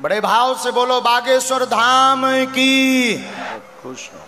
बड़े भाव से बोलो बागेश्वर धाम की। खुश हो।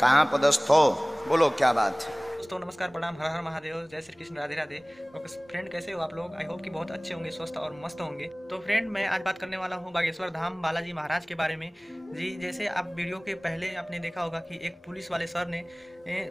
कहाँ पदस्थ हो? बोलो क्या बात है? दोस्तों नमस्कार प्रणाम हर हर महादेव जय श्री कृष्ण राधे राधे। तो फ्रेंड कैसे हो आप लोग? आई होप कि बहुत अच्छे होंगे स्वस्थ और मस्त होंगे। तो फ्रेंड मैं आज बात करने वाला हूँ बागेश्वर धाम बालाजी महाराज के बारे में। जी जैसे आप वीडियो के पहले आपने देखा होगा कि एक पुलिस वाले सर ने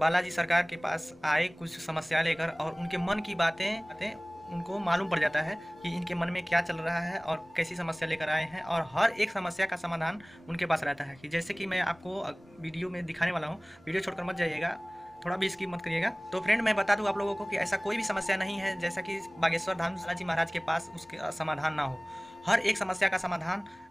बालाजी सरकार के पास आए कुछ समस्या लेकर और उनके मन की बातें बातें उनको मालूम पड़ जाता है कि इनके मन में क्या चल रहा है और कैसी समस्या लेकर आए हैं और हर एक समस्या का समाधान उनके पास रहता है कि जैसे कि मैं आपको वीडियो में दिखाने वाला हूँ, वीडियो छोड़कर मत जाइएगा, थोड़ा भी इसकी मत करिएगा। तो फ्रेंड मैं बता दूँ आप लोगों को कि ऐसा कोई भी समस्या नहीं है जैसा कि बागेश्वर धाम बालाजी महाराज के पास उसके समाधान ना हो। हर एक समस्या का समाधान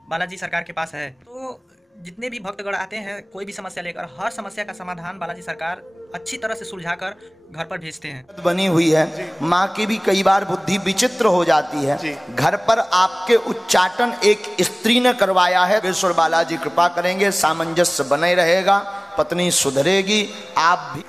बालाजी सरकार के पास है। तो जितने भी भक्तगण आते हैं, कोई भी समस्या लेकर, हर समस्या का समाधान बालाजी सरकार अच्छी तरह से सुलझाकर घर पर भेजते हैं। बनी हुई है। माँ की भी कई बार बुद्धि विचित्र हो जाती है। घर पर आपके उच्चाटन एक स्त्री ने करवाया है। बागेश्वर बालाजी कृपा करेंगे सामंजस्य बने रहेगा पत्नी सुधरेगी आप भी।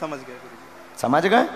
समझ गए समझ गए?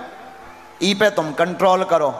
ई पे तुम कंट्रोल करो।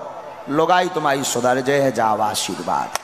लोगाई तुम्हारी सुधर जय है जावा आशीर्वाद।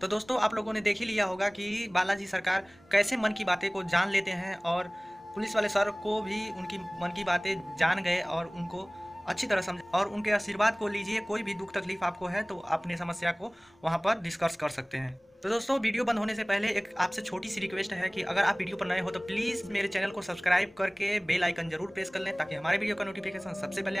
तो दोस्तों, आप लोगों ने देख ही लिया होगा कि बालाजी सरकार कैसे मन की बातें को जान लेते हैं और पुलिस वाले सर को भी उनकी मन की बातें जान गए और उनको अच्छी तरह समझ। और उनके आशीर्वाद को लीजिए, कोई भी दुख तकलीफ़ आपको है तो अपने समस्या को वहाँ पर डिस्कस कर सकते हैं। तो दोस्तों, वीडियो बंद होने से पहले एक आपसे छोटी सी रिक्वेस्ट है कि अगर आप वीडियो पर नए हो तो प्लीज़ मेरे चैनल को सब्सक्राइब करके बेल आइकन ज़रूर प्रेस कर लें ताकि हमारे वीडियो का नोटिफिकेशन सबसे पहले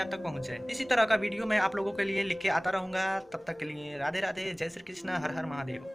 आप तक पहुँच। जाए इसी तरह का वीडियो मैं आप लोगों के लिए लिख के आता रहूँगा। तब तक के लिए राधे राधे जय श्री कृष्ण, हर हर महादेव।